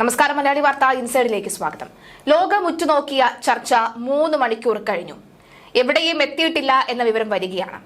നമസ്കാരം മലയാളി വാർത്ത ഇൻസൈഡിലേക്ക് സ്വാഗതം. ലോകം ഉറ്റുനോക്കിയ ചർച്ച മൂന്ന് മണിക്കൂർ കഴിഞ്ഞു. എവിടെയും എത്തിയിട്ടില്ല എന്ന വിവരം വരികയാണ്.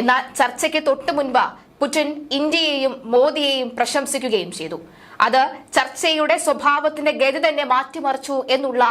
എന്നാൽ ചർച്ചയ്ക്ക് തൊട്ടു മുൻപ് പുടിൻ ഇന്ത്യയെയും മോദിയെയും പ്രശംസിക്കുകയും ചെയ്തു. അത് ചർച്ചയുടെ സ്വഭാവത്തിന്റെ ഗതി തന്നെ മാറ്റിമറിച്ചു എന്നുള്ള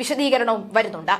വിശദീകരണവും വരുന്നുണ്ട്.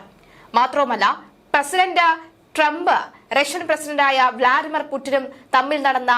മാത്രവുമല്ല പ്രസിഡന്റ് ട്രംപ് റഷ്യൻ പ്രസിഡന്റായ വ്ളാഡിമിർ പുടിനും തമ്മിൽ നടന്ന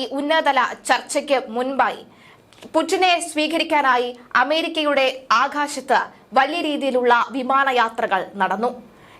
ഈ ഉന്നതതല ചർച്ചയ്ക്ക് മുൻപായി പുടിനെ സ്വീകരിക്കാനായി അമേരിക്കയുടെ ആകാശത്ത് വലിയ രീതിയിലുള്ള വിമാനയാത്രകൾ നടന്നു.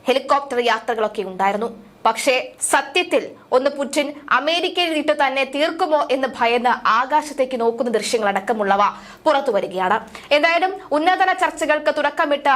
ഹെലികോപ്റ്റർ യാത്രകളൊക്കെ ഉണ്ടായിരുന്നു. പക്ഷേ സത്യത്തിൽ ഒന്ന് പുടിൻ അമേരിക്കയിൽ ഇട്ട് തന്നെ തീർക്കുമോ എന്ന് ഭയന്ന് ആകാശത്തേക്ക് നോക്കുന്ന ദൃശ്യങ്ങളടക്കമുള്ളവ പുറത്തു വരികയാണ്. എന്തായാലും ഉന്നതതല ചർച്ചകൾക്ക് തുടക്കമിട്ട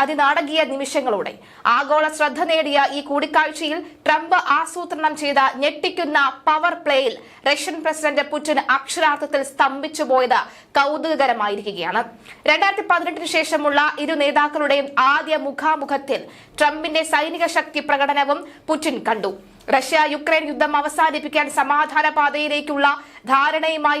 അതിനാടകീയ നിമിഷങ്ങളോടെ ആഗോള ശ്രദ്ധ നേടിയ ഈ കൂടിക്കാഴ്ചയിൽ ട്രംപ് ആസൂത്രണം ചെയ്ത ഞെട്ടിക്കുന്ന പവർ പ്ലേയിൽ റഷ്യൻ പ്രസിഡന്റ് പുടിൻ അക്ഷരാർത്ഥത്തിൽ സ്തംഭിച്ചു പോയത് കൗതുകകരമായിരിക്കുകയാണ്. രണ്ടായിരത്തി പതിനെട്ടിന് ശേഷമുള്ള ഇരു നേതാക്കളുടെയും ആദ്യ മുഖാമുഖത്തിൽ ട്രംപിന്റെ സൈനിക ശക്തി പ്രകടനവും പുടിൻ കണ്ടു. റഷ്യ യുക്രൈൻ യുദ്ധം അവസാനിപ്പിക്കാൻ സമാധാന പാതയിലേക്കുള്ള ധാരണയുമായി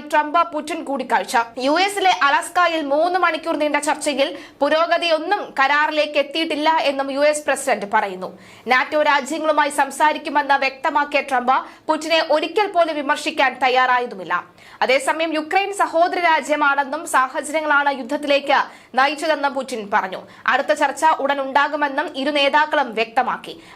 ട്രംപ് പുടിൻ കൂടിക്കാഴ്ച. യു എസിലെ അലാസ്കയിൽ മൂന്ന് മണിക്കൂർ നീണ്ട ചർച്ചയിൽ പുരോഗതിയൊന്നും കരാറിലേക്ക് എത്തിയിട്ടില്ല എന്നും യു എസ് പ്രസിഡന്റ് പറയുന്നു. നാറ്റോ രാജ്യങ്ങളുമായി സംസാരിക്കുമെന്ന് വ്യക്തമാക്കിയ ട്രംപ് പുടിനെ ഒരിക്കൽ പോലും വിമർശിക്കാൻ തയ്യാറായതുമില്ല. അതേസമയം യുക്രൈൻ സഹോദര രാജ്യമാണെന്നും സാഹചര്യങ്ങളാണ് യുദ്ധത്തിലേക്ക് നയിച്ചതെന്നും പുടിൻ പറഞ്ഞു. അടുത്ത ചർച്ച ഉടൻ ഉണ്ടാകുമെന്നും ഇരു നേതാക്കളും വ്യക്തമാക്കി.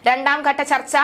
രണ്ടാം ഘട്ട ചർച്ച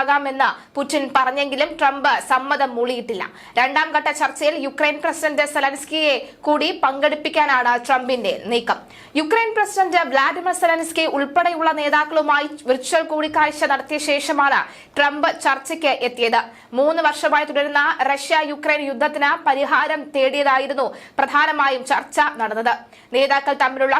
മോസ്കോയിലാകാമെന്ന് പുടിൻ പറഞ്ഞെങ്കിലും ട്രംപ് സമ്മതം മൂളിയിട്ടില്ല. രണ്ടാം ഘട്ട ചർച്ചയിൽ യുക്രൈൻ പ്രസിഡന്റ് സെലൻസ്കിയെ കൂടി പങ്കെടുപ്പിക്കാനാണ് ട്രംപിന്റെ നീക്കം. യുക്രൈൻ പ്രസിഡന്റ് വ്ളാഡിമിർ സെലൻസ്കി ഉൾപ്പെടെയുള്ള നേതാക്കളുമായി വിർച്വൽ കൂടിക്കാഴ്ച നടത്തിയ ശേഷമാണ് ട്രംപ് ചർച്ചയ്ക്ക് എത്തിയത്. മൂന്ന് വർഷമായി തുടരുന്ന റഷ്യ യുക്രൈൻ യുദ്ധത്തിന് പരിഹാരം തേടിയതായിരുന്നു പ്രധാനമായും ചർച്ച നടന്നത്. നേതാക്കൾ തമ്മിലുള്ള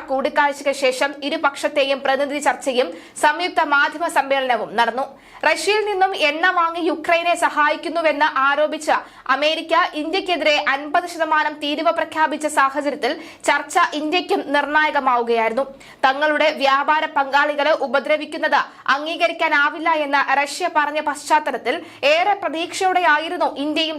കൂടിക്കാഴ്ചയ്ക്ക് ശേഷം ഇരുപക്ഷത്തെയും പ്രതിനിധി ചർച്ചയും സംയുക്ത മാധ്യമ സമ്മേളനവും നടന്നു. റഷ്യയിൽ നിന്നും എണ്ണ വാങ്ങി യുക്രൈനെ സഹായിക്കുന്നുവെന്ന് ആരോപിച്ച അമേരിക്ക ഇന്ത്യക്കെതിരെ അൻപത് ശതമാനം തീരുവ പ്രഖ്യാപിച്ച സാഹചര്യത്തിൽ ചർച്ച ഇന്ത്യക്കും നിർണായകമാവുകയായിരുന്നു. തങ്ങളുടെ വ്യാപാര പങ്കാളികളെ ഉപദ്രവിക്കുന്നത് അംഗീകരിക്കാനാവില്ല എന്ന് റഷ്യ പറഞ്ഞ പശ്ചാത്തലത്തിൽ ഏറെ പ്രതീക്ഷയോടെയായിരുന്നു ഇന്ത്യയും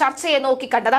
ചർച്ചയെ നോക്കിക്കണ്ടത്.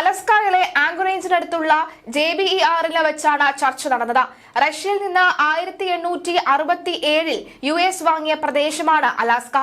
അലസ്കയിലെ ആംഗുറേഞ്ചിനടുത്തുള്ള ജെ ബി ഇ ആറിൽ വെച്ചാണ് ചർച്ച നടന്നത്. റഷ്യയിൽ നിന്ന് ആയിരത്തി എണ്ണൂറ്റി അറുപത്തി ഏഴിൽ യു എസ് വാങ്ങിയ പ്രദേശമാണ് അലാസ്ക.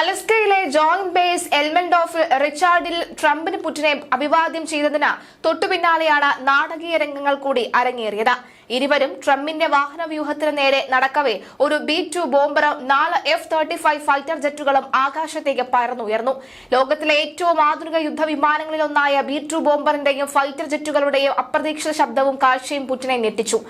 അലസ്കയിലെ ജോയിന്റ് ബേസ് എൽമെൻഡോഫ് റിച്ചാർഡിൽ ട്രംപിന് പുടിനെ അഭിവാദ്യം ചെയ്തതിന് തൊട്ടുപിന്നാലെയാണ് നാടകീയ രംഗങ്ങൾ കൂടി അരങ്ങേറിയത്. ഇരുവരും ട്രംപിന്റെ വാഹന വ്യൂഹത്തിന് നേരെ നടക്കവേ ഒരു ബി ടു ബോംബറും നാല് എഫ് തേർട്ടി ഫൈവ് ഫൈറ്റർ ജെറ്റുകളും ആകാശത്തേക്ക് പറന്നുയർന്നു ലോകത്തിലെ ഏറ്റവും ആധുനിക യുദ്ധ വിമാനങ്ങളിലൊന്നായ ബി ടു ബോംബറിന്റെയും ഫൈറ്റർ ജെറ്റുകളുടെയും അപ്രതീക്ഷിത ശബ്ദവും കാഴ്ചയും പുറ്റിനെ ഞെട്ടിച്ചു.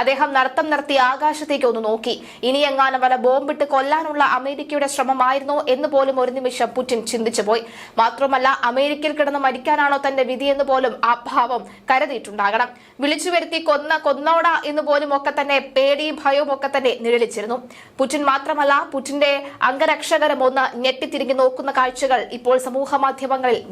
അദ്ദേഹം നടത്തം നടത്തി ആകാശത്തേക്ക് ഒന്ന് നോക്കി. ഇനി എങ്ങാനും വല ബോംബിട്ട് കൊല്ലാനുള്ള അമേരിക്കയുടെ ശ്രമമായിരുന്നോ എന്ന് പോലും ഒരു നിമിഷം പുടിൻ ചിന്തിച്ചുപോയി മാത്രമല്ല അമേരിക്കയിൽ കിടന്ന് മരിക്കാനാണോ തന്റെ വിധിയെന്ന് പോലും ആ ഭാവം കരുതിയിട്ടുണ്ടാകണം. വിളിച്ചു വരുത്തി കൊന്ന കൊന്നോട എന്ന് പോലും ഒക്കെ തന്നെ പേടിയും ഭയവും ഒക്കെ തന്നെ നിഴലിച്ചിരുന്നു. പുറ്റിൻ മാത്രമല്ല പുറ്റിന്റെ അംഗരക്ഷകരും ഒന്ന് ഞെട്ടിത്തിരിഞ്ഞു നോക്കുന്ന കാഴ്ചകൾ ഇപ്പോൾ സമൂഹ മാധ്യമങ്ങളിൽ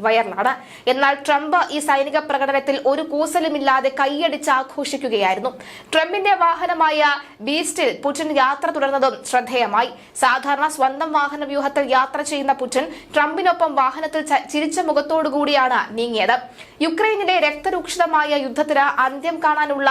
വൈറലാണ്. എന്നാൽ ട്രംപ് ഈ സൈനിക പ്രകടനത്തിൽ ഒരു കൂസലുമില്ലാതെ കൈയടിച്ച് ആഘോഷിക്കുകയായിരുന്നു. ട്രംപിന്റെ വാഹനമായ ബീസ്റ്റിൽ പുടിൻ യാത്ര തുടർന്നതും ശ്രദ്ധേയമായി. സാധാരണ സ്വന്തം വാഹന വ്യൂഹത്തിൽ യാത്ര ചെയ്യുന്ന പുടിൻ ട്രംപിനൊപ്പം വാഹനത്തിൽ ചിരിച്ച മുഖത്തോടുകൂടിയാണ് നീങ്ങിയത്. യുക്രൈനിലെ രക്തരൂക്ഷിതമായ യുദ്ധത്തിന് അന്ത്യം കാണാനുള്ള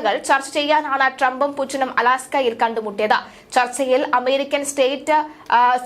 സാധ്യതകൾ ചർച്ച ചെയ്യാനാണ് ട്രംപും പുടിനും അലാസ്കയിൽ കണ്ടുമുട്ടിയത്. ചർച്ചയിൽ American state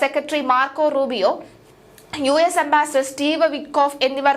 secretary Marco Rubio U S ambassador Steve Witkoff എന്നിവർ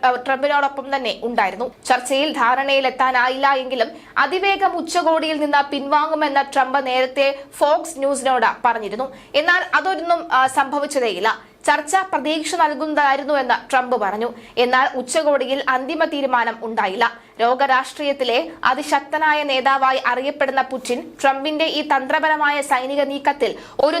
ട്രംപിനോടൊപ്പം തന്നെ ഉണ്ടായിരുന്നു. ചർച്ചയിൽ ധാരണയിലെത്താനായില്ല എങ്കിലും അതിവേഗം ഉച്ചകോടിയിൽ നിന്ന് പിൻവാങ്ങുമെന്ന് ട്രംപ് നേരത്തെ ഫോക്സ് ന്യൂസിനോട് പറഞ്ഞിരുന്നു. എന്നാൽ അതൊന്നും സംഭവിച്ചതേയില്ല. ചർച്ച പ്രതീക്ഷ നൽകുന്നതായിരുന്നുവെന്ന് ട്രംപ് പറഞ്ഞു. എന്നാൽ ഉച്ചകോടിയിൽ അന്തിമ തീരുമാനം ഉണ്ടായില്ല. ലോകരാഷ്ട്രീയത്തിലെ അതിശക്തനായ നേതാവായി അറിയപ്പെടുന്ന പുടിൻ ട്രംപിന്റെ ഈ തന്ത്രപരമായ സൈനിക നീക്കത്തിൽ ഒരു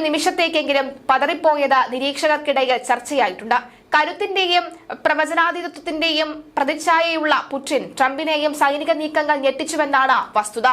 നിമിഷത്തേക്കെങ്കിലും പതറിപ്പോയത് നിരീക്ഷകർക്കിടയിൽ ചർച്ചയായിട്ടുണ്ട്. കരുത്തിന്റെയും പ്രവചനാതീതത്വത്തിന്റെയും പ്രതിച്ഛായയുള്ള പുടിൻ ട്രംപിനെയും സൈനിക നീക്കങ്ങൾ ഞെട്ടിച്ചുവെന്നാണ് വസ്തുത.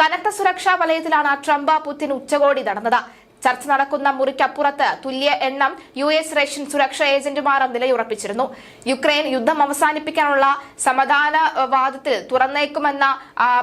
കനത്ത സുരക്ഷാ വലയത്തിലാണ് ട്രംപ് പുടിൻ ഉച്ചകോടി നടന്നത്. ചർച്ച നടക്കുന്ന മുറിക്കപ്പുറത്ത് തുല്യ എണ്ണം യു എസ് റഷ്യൻ സുരക്ഷാ ഏജന്റുമാരും നിലയുറപ്പിച്ചിരുന്നു. യുക്രൈൻ യുദ്ധം അവസാനിപ്പിക്കാനുള്ള സമാധാനവാദത്തിൽ തുറന്നേക്കുമെന്ന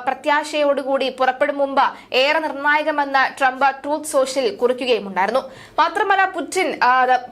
പ്രത്യാശയോടുകൂടി പുറപ്പെടും മുമ്പ് ഏറെ നിർണായകമെന്ന് ട്രംപ് ട്രൂത്ത് സോഷ്യൽ കുറിക്കുകയുമുണ്ടായിരുന്നു. മാത്രമല്ല പുടിൻ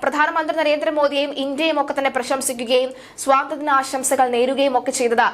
പ്രധാനമന്ത്രി നരേന്ദ്രമോദിയെയും ഇന്ത്യയും ഒക്കെ തന്നെ പ്രശംസിക്കുകയും സ്വാതന്ത്ര്യ ആശംസകൾ നേരുകയും ഒക്കെ ചെയ്തത്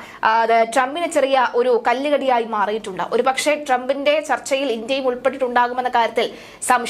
ട്രംപിന് ചെറിയ ഒരു കല്ലുകടിയായി മാറിയിട്ടുണ്ട്. ഒരുപക്ഷെ ട്രംപിന്റെ ചർച്ചയിൽ ഇന്ത്യയും ഉൾപ്പെട്ടിട്ടുണ്ടാകുമെന്ന കാര്യത്തിൽ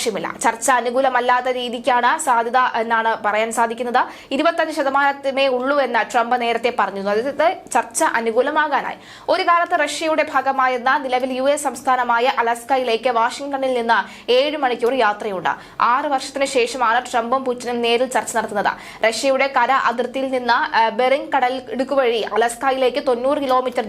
സംശയമില്ല ചർച്ച അനുകൂലമല്ലാത്ത രീതിക്കാണ് സാധ്യത എന്നാണ് പറയാൻ സാധിക്കുന്നത്. ഇരുപത്തഞ്ച് ശതമാനത്തിമേ ഉള്ളൂ എന്ന് ട്രംപ് നേരത്തെ പറഞ്ഞു. അതായത് ചർച്ച അനുകൂലമാകാനായി. ഒരു കാലത്ത് റഷ്യയുടെ ഭാഗമായിരുന്ന നിലവിൽ യു എസ് സംസ്ഥാനമായ അലസ്കയിലേക്ക് വാഷിംഗ്ടണിൽ നിന്ന് ഏഴ് മണിക്കൂർ യാത്രയുണ്ട്. ആറ് വർഷത്തിന് ശേഷമാണ് ട്രംപും പുടിനും നേരിൽ ചർച്ച നടത്തുന്നത്. റഷ്യയുടെ കര അതിർത്തിയിൽ നിന്ന് ബെറിംഗ് കടൽ ഇടുക്കുവഴി അലസ്കയിലേക്ക് തൊണ്ണൂറ് കിലോമീറ്റർ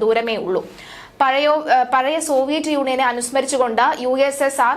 ദൂരമേ ഉള്ളൂ. പഴയോ പഴയ സോവിയറ്റ് യൂണിയനെ അനുസ്മരിച്ചുകൊണ്ട് യു എസ് എസ് ആർ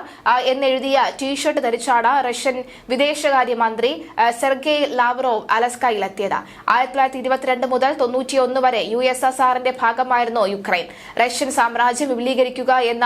എന്നെഴുതിയ ടീഷർട്ട് ധരിച്ചാണ് റഷ്യൻ വിദേശകാര്യമന്ത്രി മന്ത്രി സെർഗെയ് ലാവ്റോവ് അലസ്കയിലെത്തിയത്. ആയിരത്തി തൊള്ളായിരത്തി ഇരുപത്തിരണ്ട് മുതൽ തൊണ്ണൂറ്റിയൊന്ന് വരെ യു എസ് എസ് ആറിന്റെ ഭാഗമായിരുന്നു യുക്രൈൻ. റഷ്യൻ സാമ്രാജ്യം വിപുലീകരിക്കുക എന്ന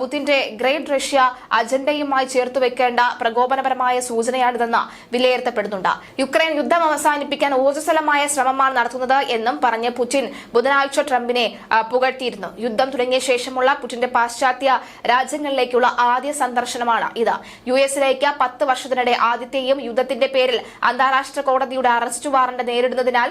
പുതിന്റെ ഗ്രേറ്റ് റഷ്യ അജണ്ടയുമായി ചേർത്ത് വെക്കേണ്ട പ്രകോപനപരമായ സൂചനയാണിതെന്ന് വിലയിരുത്തപ്പെടുന്നുണ്ട്. യുക്രൈൻ യുദ്ധം അവസാനിപ്പിക്കാൻ ഊർജസ്വലമായ ശ്രമമാണ് നടത്തുന്നത് എന്നും പറഞ്ഞ് പുടിൻ ബുധനാഴ്ച ട്രംപിനെ പുകഴ്ത്തിയിരുന്നു. യുദ്ധം തുടങ്ങിയ ശേഷമുള്ള പുടിന്റെ പാശ്ചാത്യ രാജ്യങ്ങളിലേക്കുള്ള ആദ്യ സന്ദർശനമാണ് ഇത്. യു എസിലേക്ക് പത്ത് വർഷത്തിനിടെ ആദ്യത്തെയും യുദ്ധത്തിന്റെ പേരിൽ അന്താരാഷ്ട്ര കോടതിയുടെ അറസ്റ്റ് വാറന്റ് നേരിടുന്നതിനാൽ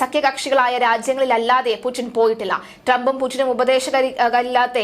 സഖ്യകക്ഷികളായ രാജ്യങ്ങളിലല്ലാതെ പുടിൻ പോയിട്ടില്ല. ട്രംപും പുടിനും ഉപദേശകരില്ലാത്ത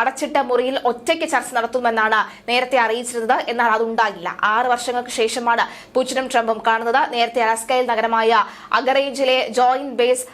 അടച്ചിട്ട മുറിയിൽ ഒറ്റയ്ക്ക് ചർച്ച നടത്തുമെന്നാണ് നേരത്തെ അറിയിച്ചിരുന്നത്. എന്നാൽ അതുണ്ടാകില്ല ആറ് വർഷങ്ങൾക്ക് ശേഷമാണ് പുടിനും ട്രംപും കാണുന്നത്. നേരത്തെ അലസ്കയിൽ നഗരമായ അഗറേജിലെ ജോയിന്റ് ബേസ്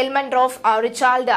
എൽമൻഡ്രോഫ് റിച്ചാൾഡ്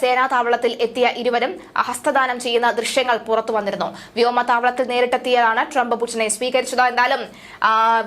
സേനാ താവളത്തിൽ എത്തിയ ഇരുവരും ഹസ്തദാനം ചെയ്യുന്ന ദൃശ്യങ്ങൾ പുറത്തു വന്നിരുന്നു. വ്യോമതാവളത്തിൽ നേരിട്ടെത്തിയതാണ് ട്രംപ് പുടിനെ സ്വീകരിച്ചത്. എന്നാലും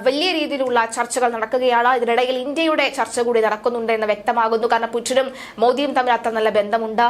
വലിയ രീതിയിലുള്ള ചർച്ചകൾ നടക്കുകയാണ്. ഇതിനിടയിൽ ഇന്ത്യയുടെ ചർച്ച കൂടി നടക്കുന്നുണ്ട് എന്ന് വ്യക്തമാകുന്നു. കാരണം പുടിനും മോദിയും തമ്മിൽ അത്ര നല്ല ബന്ധമുണ്ട്.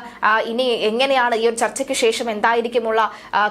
ഇനി എങ്ങനെയാണ് ഈ ഒരു ചർച്ചയ്ക്ക് ശേഷം എന്തായിരിക്കുമുള്ള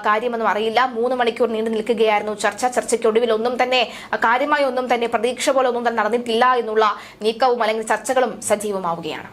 കാര്യമെന്നും അറിയില്ല. മൂന്ന് മണിക്കൂർ നീണ്ടു നിൽക്കുകയായിരുന്നു ചർച്ച. ചർച്ചയ്ക്കൊടുവിൽ ഒന്നും തന്നെ കാര്യമായി ഒന്നും തന്നെ പ്രതീക്ഷ പോലെ ഒന്നും തന്നെ നടന്നിട്ടില്ല എന്നുള്ള നീക്കവും അല്ലെങ്കിൽ ചർച്ചകളും സജീവമാവുകയാണ്.